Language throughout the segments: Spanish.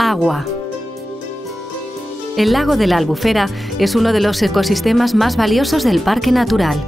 agua. El lago de la Albufera es uno de los ecosistemas más valiosos del parque natural,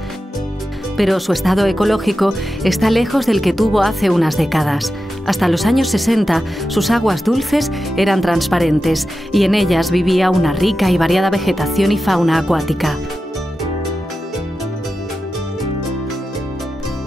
pero su estado ecológico está lejos del que tuvo hace unas décadas. Hasta los años 60, sus aguas dulces eran transparentes y en ellas vivía una rica y variada vegetación y fauna acuática.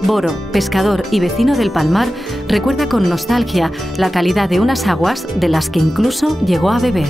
Boro, pescador y vecino del Palmar, recuerda con nostalgia la calidad de unas aguas de las que incluso llegó a beber.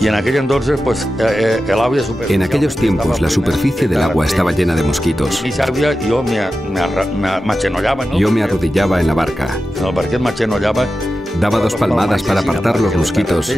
Y en aquel entonces, pues, eh, eh, el agua En aquellos tiempos, la superficie del agua estaba llena de mosquitos. Yo me, me, Yo me arrodillaba en la barca. Daba dos palmadas para apartar los mosquitos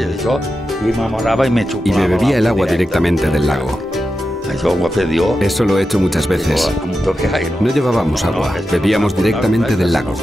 y me bebía el agua directamente del lago. Eso lo he hecho muchas veces. No llevábamos agua, bebíamos directamente del lago.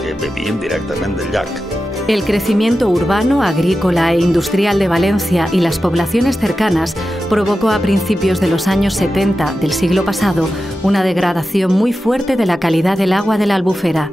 El crecimiento urbano, agrícola e industrial de Valencia y las poblaciones cercanas provocó a principios de los años 70 del siglo pasado una degradación muy fuerte de la calidad del agua de la albufera.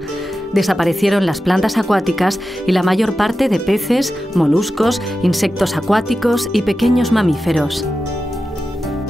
Desaparecieron las plantas acuáticas y la mayor parte de peces, moluscos, insectos acuáticos y pequeños mamíferos.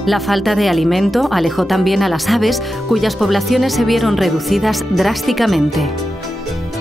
La falta de alimento alejó también a las aves, cuyas poblaciones se vieron reducidas drásticamente.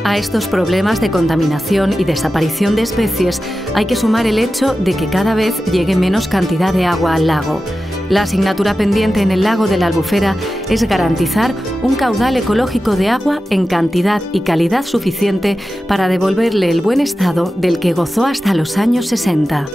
A estos problemas de contaminación y desaparición de especies hay que sumar el hecho de que cada vez llegue menos cantidad de agua al lago. La asignatura pendiente en el lago de la Albufera es garantizar un caudal ecológico de agua en cantidad y calidad suficiente para devolverle el buen estado del que gozó hasta los años 60.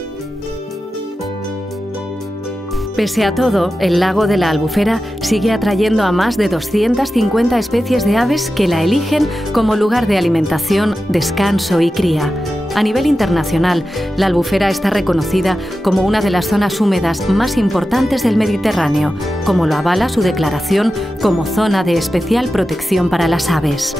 Pese a todo, el lago de la Albufera sigue atrayendo a más de 250 especies de aves que la eligen como lugar de alimentación, descanso y cría. A nivel internacional, la albufera está reconocida como una de las zonas húmedas más importantes del Mediterráneo, como lo avala su declaración como zona de especial protección para las aves.